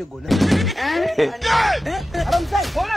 Pigo na. Aramsai. Bona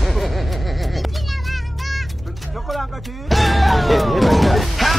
tokolanga ki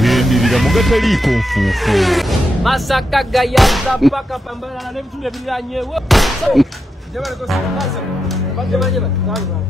ngendirira mugataliiko nfuufu masaka gayaza mpaka pambalala n'ebitundu ebiranyewo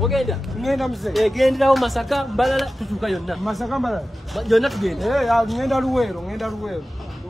ogenda? Ngenda muse egenderawo masaka mbalala tutuuka yonna. Masaka mbalala? Yonna tugenda Eh, ngenda luweero ngenda luweero.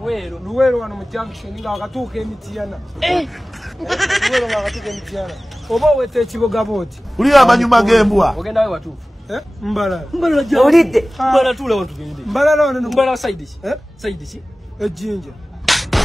Weero luweero wano mu junction nga akatuuka emitiyana luweero nga akatuuka emitiyana oba oweta ekiboga booti Ulira amanyuma g'embwa. ogenda we watuufu. Eh, mbalala mbalala Owulidde? mbalala tuula wo tugende. Mbalala ono mbalala sayidi ki? Eh? sayidi ki? Ejjinja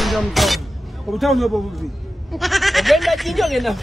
jinja. Mutawuni obutawuni obwo bubiri ogenda jinja ogenda.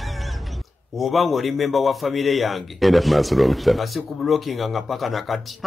Oba ng'oli memba wa famire yange enda kumasula omusana nga si kubulokinga nga paka na kati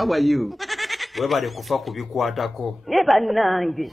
webale kufa kubikwatako ne bannange.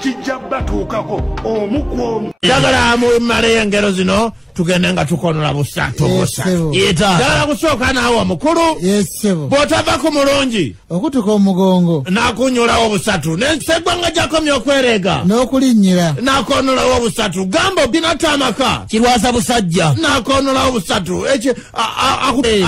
Kijja batuukako omu ku omu njagala mumaleyo engero zino tugende nga tukonola busatu busatu ddala kusooka naawe omukulu yesebo bw'otavako mulungi okutuka omugongo. nakunyulawo busatu. Nensegwanga gyakomya okwereega n'okulinnyira. Nakonolawo busatu. Gamba obinata amaka kirwasa busajja. Nakonolawo busatu.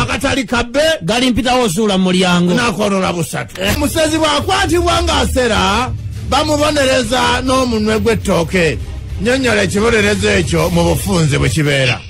Akatali kabbe. Gali mpitawo osuula mu mulyango. Nakonola busatu. Omusezi bw'akwatibwa ng'asera bamubonereza n'omunwe gw'ettooke nyonnyola ekibonerezo ekyo mu bufunze bwe kibeera.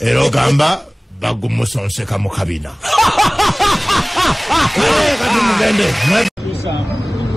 Era ogamba bagumusonseka mu kabina. Kati mugende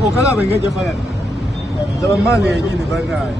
okalaba engeri gyefayana laba maani yenyini banaye.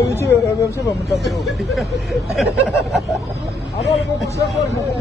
Ebikiba mutakiro yabona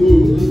Ooh.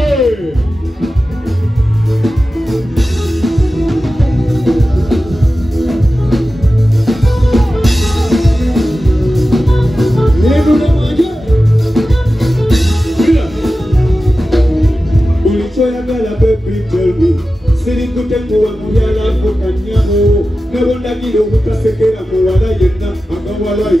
Mungu aloi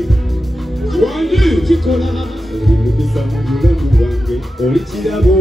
wange kikola olimukisa mu bulamu bwange olikirabo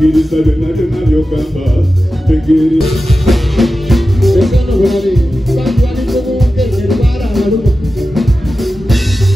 Gidi sabe na que na meu camba Pegiri Pegando o homem Santuário como um guerreiro para a lua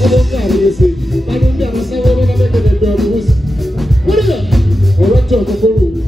O bom carece Mas não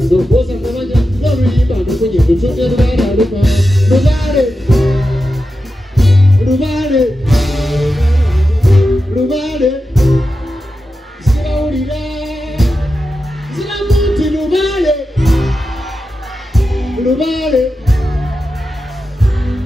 Do rosa na manhã Não me imba no punho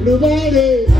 Nobody.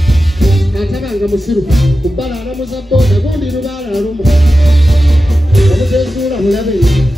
aluma atabanga musiru kubbala alamuza booda gundi lubaala alumu obutezuula bulabe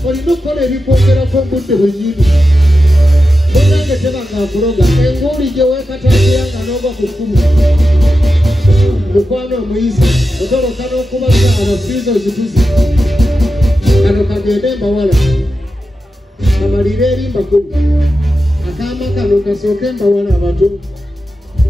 olina okukola ebikwongerako obudde bwennyini munange tebanga akuloga enguuli gye weekatangiranga n'ogwa ku kkumu. Mukwano omuyizi otoloka n'okubaza abafiiza ozituzi. Kano kagende embawala kamalire erimba kumi akaama kano kasooke embawala abato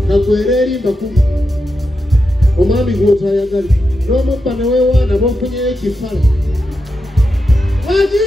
nakwererimba kumu omwami gwotoyagala n'omubba neweewaana bofunyeyo ekifala lwaki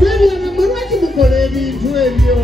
bebyanama lwaki mukola ebintu ebyo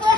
Oh,